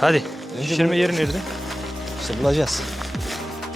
Hadi. Önce Şişirme bunu- yeri nerede? İşte bulacağız.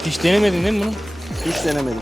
Hiç denemedin değil mi bunu? Hiç denemedim.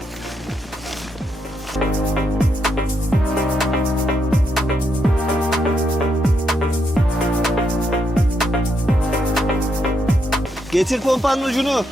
Getir pompanın ucunu.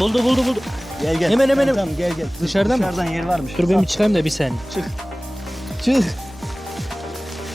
Buldu buldu buldu. Gel gel. Hemen, hemen, hemen. Tamam gel gel. Dışarıdan mı? Dışarıdan yer varmış. Dur ben bir çıkayım da bir saniye. Çık. Çık.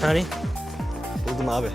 Hani? Buldum abi.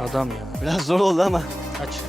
Adam ya. Biraz zor oldu ama. Aç.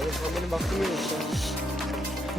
Oğlum sen benim baktım ya işte.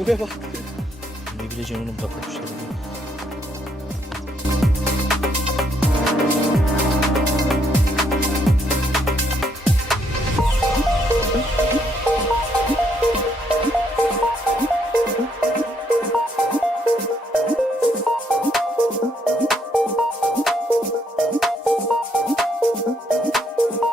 Buraya bak. Ne bileceğim oğlum kapatmışlar.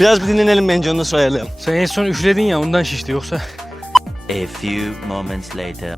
Biraz bir dinlenelim bence ondan sonra ayarlayalım. Sen en son üfledin ya ondan şişti yoksa. A few moments later.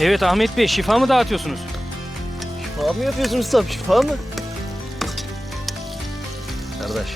Evet Ahmet Bey şifa mı dağıtıyorsunuz? Şifa mı yapıyorsunuz tabii şifa mı? Kardeş.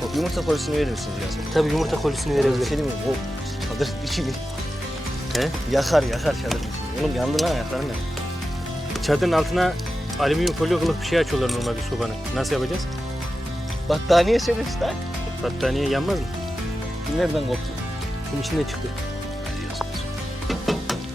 Ko- Yumurta polisini verir misiniz biraz? Tabii yumurta kolisini verebilirim. Mi? O çadır içi mi? He? Yakar yakar çadır içi. Oğlum yandı lan yakarım ben. Çadırın altına alüminyum folyo kılıf bir şey açıyorlar normalde sobanın. Nasıl yapacağız? Battaniye senin işte. Battaniye yanmaz mı? Nereden koptu? Bunun içinde çıktı.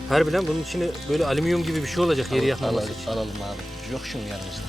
Harbi lan bunun içine böyle alüminyum gibi bir şey olacak yeri yakmaması için. alalım abi. Yok şunun yanımızda.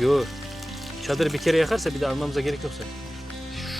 Yok. Çadır bir kere yakarsa bir de almamıza gerek yoksa.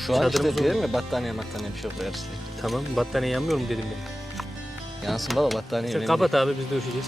Şu an Çadırımız işte diyorum olur. ya battaniye battaniye bir şey koyarız diye. Tamam battaniye yanmıyor mu dedim ben. Yansın baba battaniye Sen önemli. kapat abi biz dövüşeceğiz.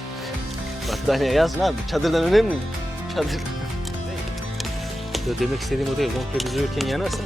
Battaniye yansın abi. Çadırdan önemli mi? Çadır. Yo, demek istediğim o değil. Komple biz uyurken yanarsa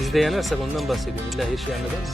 biz de yanarsak ondan bahsediyorum. İlla her şeyi anladınız.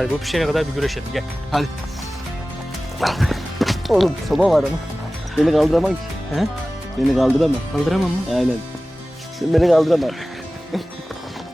Hadi bu pişene kadar bir güreşelim gel. Hadi. Oğlum soba var ama. Beni kaldıramam ki. He? Beni kaldıramam. Kaldıramam mı? Aynen. Sen beni kaldıramam.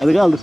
Hadi kaldır.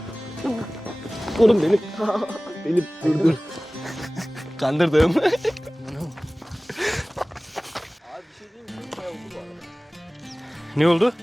Oğlum beni. beni dur dur. Kandırdım. Ne oldu?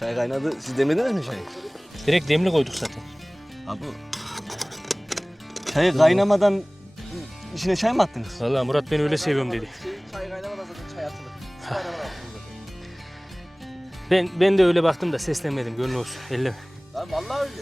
Çay kaynadı. Siz demlediniz mi çayı? Direkt demli koyduk zaten. Abi. Çayı kaynamadan içine çay mı attınız? Vallahi Murat beni öyle seviyorum dedi. Çay kaynamadan zaten çay atılır. Ben ben de öyle baktım da seslenmedim gönlü olsun. Elle. Lan vallahi öyle.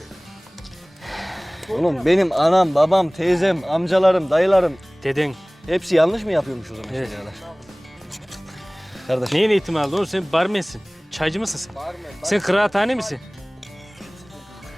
Oğlum benim anam, babam, teyzem, amcalarım, dayılarım Deden hepsi yanlış mı yapıyormuş o zaman Evet. şimdiye kadar? Kardeş. neyin eğitimi aldın oğlum sen barmensin. Çaycı mısın sen? Sen kıraathane misin?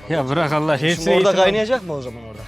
Ya bırak Allah hepsini Şimdi orada eğitim kaynayacak mı o zaman orada?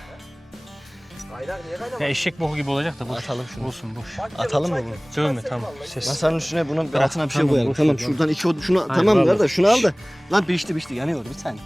Ya eşek boku gibi olacak da boş. Atalım şunu. Olsun boş. Atalım mı bunu? Dövme tamam. Ses. Masanın üstüne bunun altına bir şey tamam, koyalım. boş Tamam şuradan iki od- şunu Hayır, tamam kardeş şunu al da. Lan pişti pişti yanıyor bir saniye.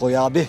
Koy abi.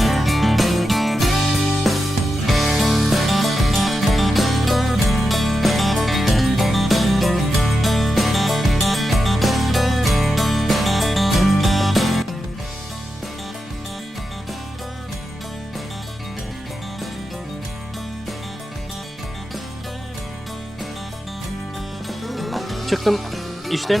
İşten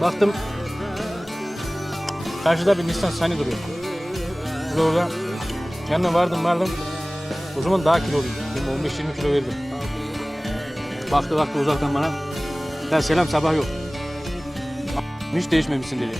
baktım karşıda bir Nissan Sunny duruyor. Ve orada yanına vardım vardım. O zaman daha kiloluyum. Dedim 15-20 kilo verdim. Baktı baktı uzaktan bana. Ya selam sabah yok. Hiç değişmemişsin dedi.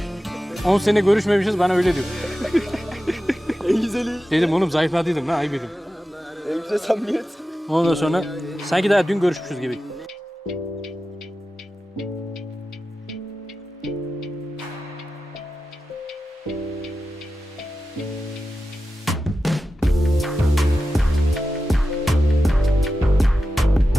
10 sene görüşmemişiz bana öyle diyor. En güzeli. Dedim oğlum zayıfladıydım lan ayıp ediyorum. En güzel samimiyet. Ondan sonra sanki daha dün görüşmüşüz gibi.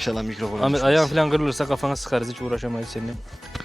İnşallah mikrofonu Ahmet ayağın falan kırılırsa kafana sıkarız hiç uğraşamayız seninle.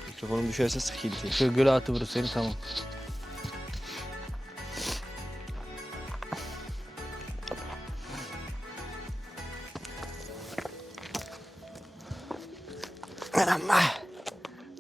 Mikrofonum düşerse sıkıntı. Şöyle göle atı vurur seni tamam.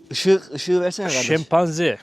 Işık, ışığı versene kardeş. Şempanze.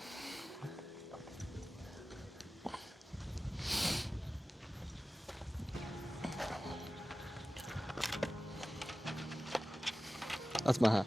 Atma ha.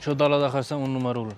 Şu dala takarsan on numara olur.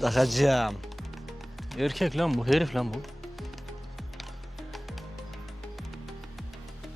Takacağım. Erkek lan bu, herif lan bu.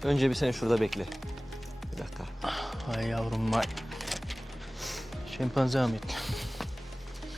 Önce bir sen şurada bekle. Bir dakika. Ay yavrum vay. Şempanze Ahmet.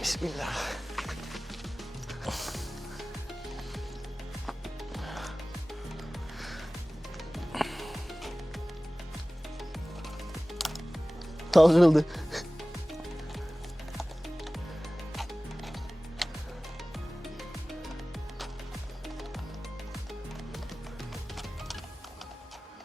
Bismillah. Tal kırıldı.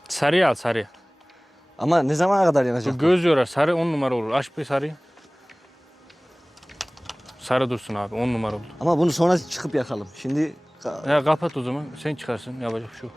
Sarı al sarı. Ama ne zamana kadar yanacak? Bu göz yorar. Sarı on numara olur. Aç bir sarıyı. Sarı dursun abi. On numara olur. Ama bunu sonra çıkıp yakalım. Şimdi Ya kapat o zaman. Sen çıkarsın. Yapacak şu.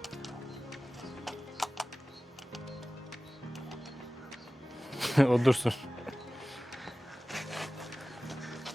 o dursun.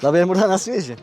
La ben burada nasıl yiyeceğim?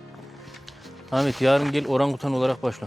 Ahmet yarın gel orangutan olarak başla.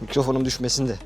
Mikrofonum düşmesin de.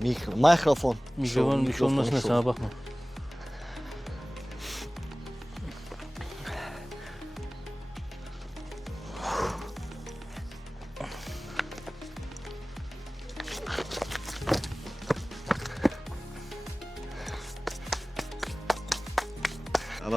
Mikro, mikrofon. Mikrofonun bir şey olmasın da şu. sana bakma.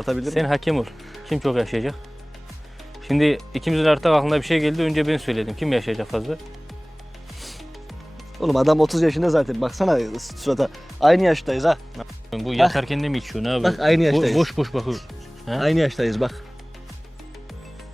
Anlatabilir Sen hakem ol. Kim çok yaşayacak? Şimdi ikimizin ortak aklına bir şey geldi. Önce ben söyledim. Kim yaşayacak fazla? Oğlum adam 30 yaşında zaten. Baksana surata. Aynı yaştayız ha. Bu yatarken de mi içiyor? Ne yapıyor? Bak, aynı Bo- yaştayız. boş boş bakıyor. Ha? Aynı yaştayız bak.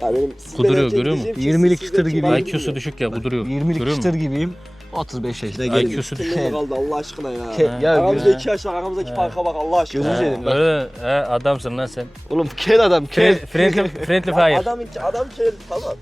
Ya benim Kuduruyor, görüyor musun? 20'lik çıtır gibi. IQ'su düşük ya. Bu duruyor. 20'lik Görüyor çıtır musun? gibiyim. 35 yaşında düşük. Ke- kaldı Allah aşkına ya. Ke- ya aramızda göz- iki yaş var aramızdaki farka bak Allah aşkına. Gözünü seveyim bak. Öyle he, adamsın lan sen. Oğlum kel adam kel. Friend- Friendly, friendly fire. Adam adam şey tamam.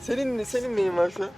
Senin senin neyin var şu an? He?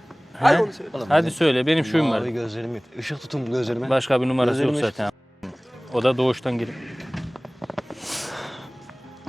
Hadi onu söyle. Oğlum, Hadi benim söyle benim şuyum var. Mavi gözlerim yok. Işık tutun gözlerime. Başka bir numarası yok zaten. O da doğuştan gelip.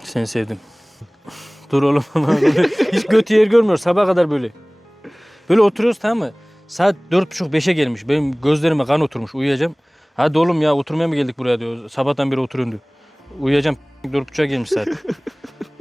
Seni sevdim. Dur oğlum. Hiç götü yer görmüyor sabah kadar böyle. Böyle oturuyoruz tamam mı? Saat dört buçuk beşe gelmiş. Benim gözlerime kan oturmuş. Uyuyacağım. Hadi oğlum ya oturmaya mı geldik buraya diyor. Sabahtan beri oturuyorsun diyor. Uyuyacağım. Dört buçuğa gelmiş saat.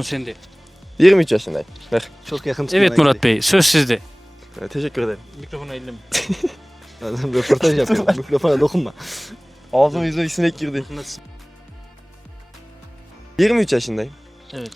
Mikrofon sende. 23 yaşındayım. Ver. Çok yakın Evet Murat Bey söz sizde. Ee, teşekkür ederim. Mikrofonu elleme. Adam röportaj yapıyor. Mikrofona dokunma. Ağzıma yüzüme sinek girdi. 23 yaşındayım. Evet.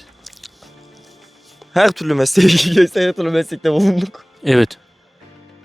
Her türlü mesleği her türlü meslekte bulunduk. Evet.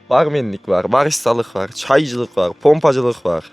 Barmenlik var, baristalık var, çaycılık var, pompacılık var.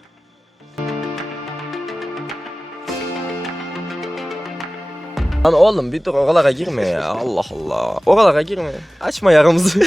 Lan oğlum bir dur oralara girme ya. Allah Allah. Oralara girme. Açma yaramızı.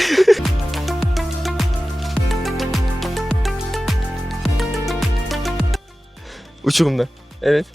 Uçurumda. Evet.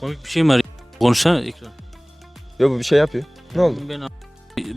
Komik bir şey mi var? Konuşsana ekran. Yo bu bir şey yapıyor. Ne oldu? Ben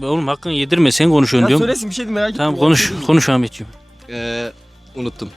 oğlum hakkını yedirme sen konuşuyorsun Ya diyorum. söylesin bir şey de merak ettim. Tamam konuş konuş Ahmetciğim. Ee, unuttum.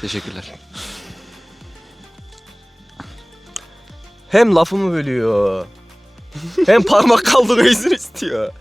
Teşekkürler. Hem lafımı bölüyor. Hem parmak izin istiyor.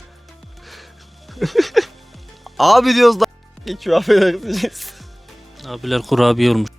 Abi diyoruz da geçiyor affedersiniz. Abiler kurabiye olmuş.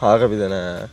Harbiden ha.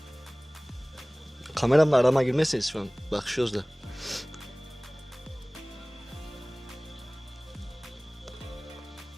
Kameramla arama girmezseniz şu an. Bakışıyoruz da.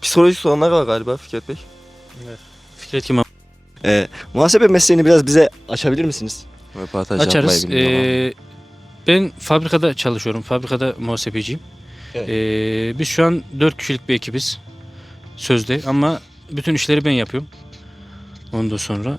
Psikolojik sorunlar var galiba Fikret Bey. Fikret kim? Ee, muhasebe mesleğini biraz bize açabilir misiniz? Röportaj Açarız. Ee, ben fabrikada çalışıyorum. Fabrikada muhasebeciyim. Evet. Ee, biz şu an 4 kişilik bir ekibiz. Sözde ama bütün işleri ben yapıyorum. Ondan sonra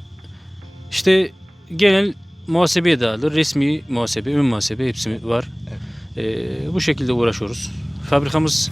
işte genel muhasebeye dağılır. Resmi muhasebe, ön muhasebe hepsi var. Ee, bu şekilde uğraşıyoruz. Fabrikamız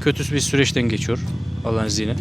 kötü bir süreçten geçiyor Allah'ın izniyle.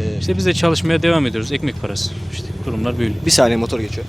Ee, İşte biz de çalışmaya devam ediyoruz. Ekmek parası. İşte durumlar böyle. bir saniye motor geçiyor.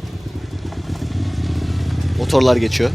Motorlar geçiyor.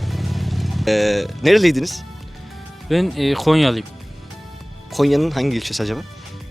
Ee, nereliydiniz? Ben e, Konyalıyım. Konya'nın hangi ilçesi acaba?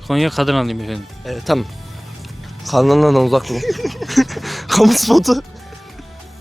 Konya Kadınalıyım efendim. Ee, tamam. Kanalından uzak durun. Kamu spotu.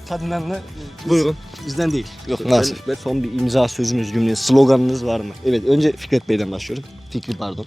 Kadınlarla Buyurun. bizden değil. Yok maalesef. Son bir imza sözünüz, cümleniz, sloganınız var mı? Evet önce Fikret Bey'den başlıyorum. Fikri pardon.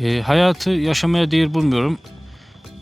E, hayatı yaşamaya değer bulmuyorum.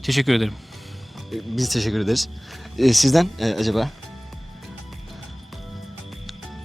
Teşekkür ederim. Ee, biz teşekkür ederiz. Ee, sizden e, acaba?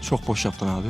Çok boş yaptın abi.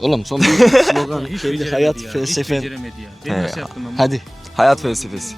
Oğlum son bir slogan, şöyle hayat felsefen. beceremedi ya. Ben nasıl yaptım ama? Hadi. Hayat felsefesi.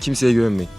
Kimseye güvenmeyin.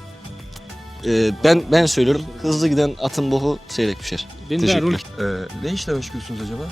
Ee, ben ben söylüyorum. Hızlı giden atın boku seyrek düşer. Ben de Teşekkürler. rol... Ee, ne işle meşgulsünüz acaba?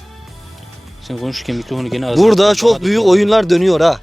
Sen konuşurken mikrofonu gene ağzına... Burada çok büyük oyunlar dönüyor ha.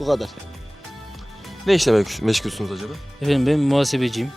Bu kadar. Ne işle meşg- meşgulsünüz acaba? Efendim ben muhasebeciyim.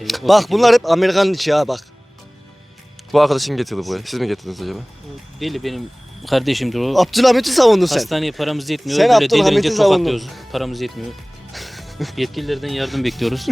E, o Bak şekilde- bunlar hep Amerikan'ın içi ha bak. Bu arkadaşın getirdi buraya. Siz mi getirdiniz acaba? O Deli benim kardeşimdir o. Abdülhamit'i savundun sen. Hastaneye paramız yetmiyor. Sen Böyle Abdülhamit'i delirince savundun. tokatlıyoruz. Paramız yetmiyor. Yetkililerden yardım bekliyoruz.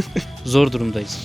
Zor durumdayız.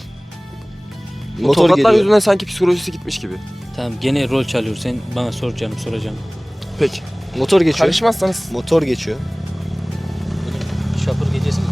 Bu Motor tokatlar geliyor. yüzünden sanki psikolojisi gitmiş gibi. Tamam gene rol çalıyor. Sen bana sor canım soracağım. Peki. Motor geçiyor. Karışmazsanız. Motor geçiyor. Şapır gecesi mi?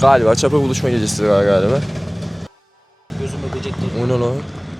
Galiba çapı buluşma gecesi var galiba. Gözüme böcek geliyor. O ne lan?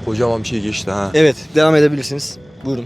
Kocaman bir şey geçti ha. Evet devam edebilirsiniz. Buyurun.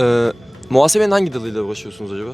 Ee, muhasebenin hangi dalıyla uğraşıyorsunuz acaba?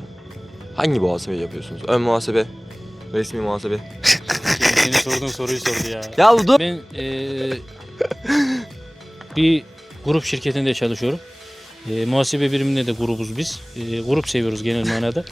Hangi muhasebeyi yapıyorsunuz? Ön muhasebe, resmi muhasebe. Senin sorduğun soruyu sordu ya. Ya dur. Ben eee, bir grup şirketinde çalışıyorum. Eee, muhasebe biriminde de grubuz biz. Eee, grup seviyoruz genel manada.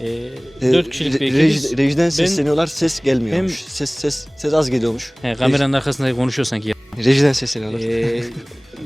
Eee Ee, dört kişilik bir re- ekibiz. reji- Rejiden sesleniyorlar. Ses gelmiyormuş. Hem- Ses ses ses az geliyormuş. He, kameranın arkasında konuşuyor sanki. ya. Rejiden sesleniyorlar. Eee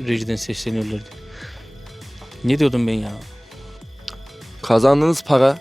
rejiden sesleniyorlardı. Ne diyordum ben ya? Kazandığınız para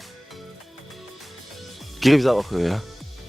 geri bize bakıyor ya.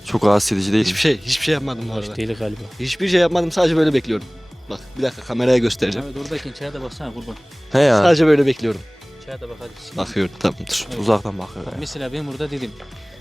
Çok rahatsız edici değil mi? Hiçbir şey, hiçbir şey yapmadım bu arada. Değil galiba. Hiçbir şey yapmadım. Sadece böyle bekliyorum. Bak bir dakika kameraya göstereceğim. Evet oradaki çaya da baksana kurban. He ya. Sadece böyle bekliyorum. Çaya da bak hadi. Bakıyorum tamam dur. Evet. Uzaktan bakıyor ya. Mesela ben burada dedim.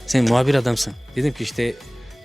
Sen muhabir adamsın. Dedim ki işte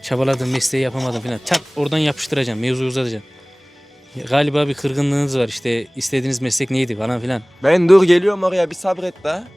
çabaladım mesleği yapamadım falan. Çat oradan yapıştıracağım. Mevzuyu uzatacağım. Ya Galiba bir kırgınlığınız var işte istediğiniz meslek neydi falan filan. Ben dur geliyorum oraya bir sabret da.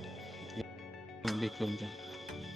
Bekliyorum canım.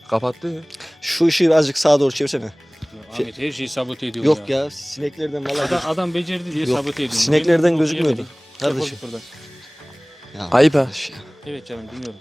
Kapattı. Şu ışığı azıcık sağa doğru çevirsene. Ahmet her şeyi sabote ediyor Yok ya sineklerden vallahi. Adam, adam becerdi diye Yok, sabote ediyor. sineklerden Benim gözükmüyordu. Kardeşim. Defol git buradan. Ya, Ayıp ha. ya. Evet canım dinliyorum.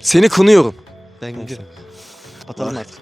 Seni kınıyorum. Ben gidiyorum. Kapatalım artık.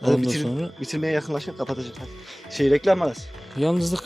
Hadi Ondan bitir, sonra bitirmeye yakınlaşın kapatacağım. Hadi. Şey reklam arası. yalnızlık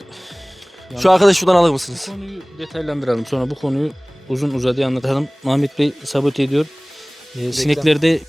Şu arkadaşı şuradan alır bu mısınız? konuyu detaylandıralım. Sonra bu konuyu uzun uzadıya anlatalım. Ahmet Bey sabote ediyor. Ee, sineklerde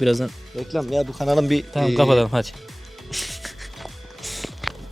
birazdan Reklam ya bu kanalın bir Tamam eee, kapatalım hadi.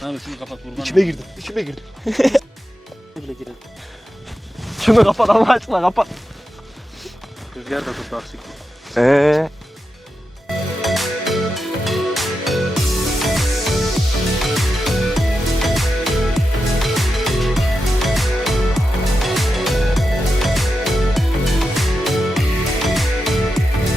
Tamam şunu kapat kurban. İçime girdim. İçime girdim. Şunu kapat ama açma kapat. Rüzgar da tuttu aksik. Eee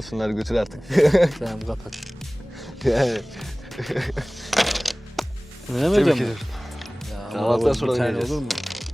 Al şunları götür artık. Tamam kapat. yani. Ne Tebrik ederim. Ya, Kahvaltıdan sonra bir tane olur mu?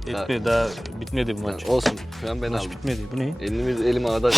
Etme daha bitmedi bu maç. Olsun. Şu an ben Maç aldım. bitmedi. Bu ne? Elimiz elim ağda.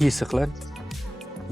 İyi sık lan.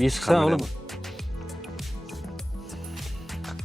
İyi sıksana Kamera oğlum. mı?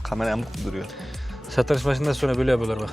Kameram duruyor. Satranç maçından sonra böyle yapıyorlar bak.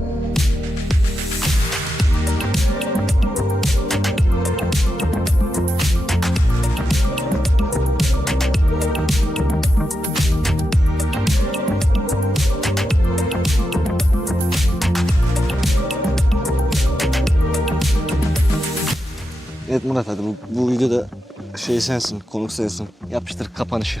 Şey sensin, konuk sensin. Yapıştır kapanışı.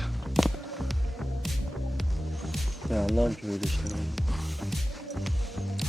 Ya Allah'ım ki böyle işte.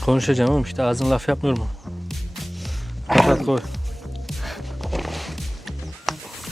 Konuşacağım ama işte ağzın laf yapmıyor mu? Kapat koy.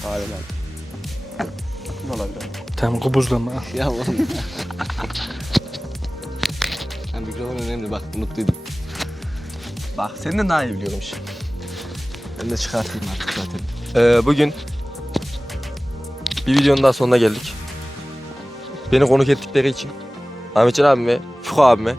Hadi lan. Ne olabilir? Tamam kubuzlama. Ya oğlum. yani mikrofon önemli bak unuttuydum. Bak senden daha iyi biliyorum şimdi. Ben de çıkartayım artık zaten. Ee, bugün bir videonun daha sonuna geldik. Beni konuk ettikleri için Ahmetcan abime, Fuku abime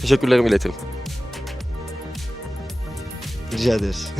teşekkürlerimi iletirim. Rica ederiz.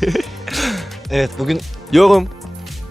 evet bugün Yorum,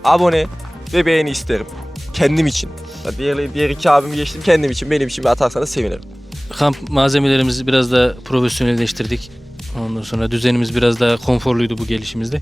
abone ve beğeni isterim. Kendim için. Ya Diğer, diğer iki abimi geçtim kendim için. Benim için bir atarsanız sevinirim. Kamp malzemelerimizi biraz daha profesyonelleştirdik. Ondan sonra düzenimiz biraz daha konforluydu bu gelişimizde.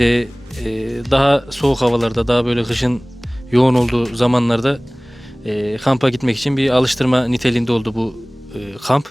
İşte e, daha soğuk havalarda, daha böyle kışın yoğun olduğu zamanlarda e, kampa gitmek için bir alıştırma niteliğinde oldu bu e, kamp.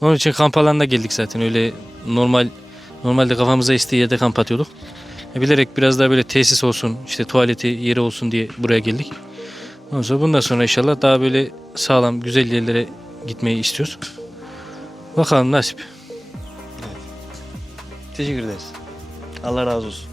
Onun için kamp alanına geldik zaten. Öyle normal normalde kafamıza estiği yerde kamp atıyorduk. E, bilerek biraz daha böyle tesis olsun, işte tuvaleti yeri olsun diye buraya geldik. Ondan sonra bundan sonra inşallah daha böyle sağlam, güzel yerlere gitmeyi istiyoruz. Bakalım nasip. teşekkür ederiz. Allah razı olsun.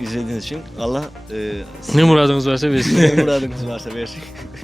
İzlediğiniz için Allah e, Ne muradınız varsa versin. ne muradınız varsa versin.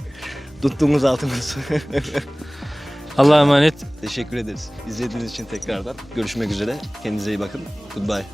Tuttuğumuz altınız. Allah'a emanet. Teşekkür ederiz. İzlediğiniz için tekrardan görüşmek üzere. Kendinize iyi bakın. Goodbye.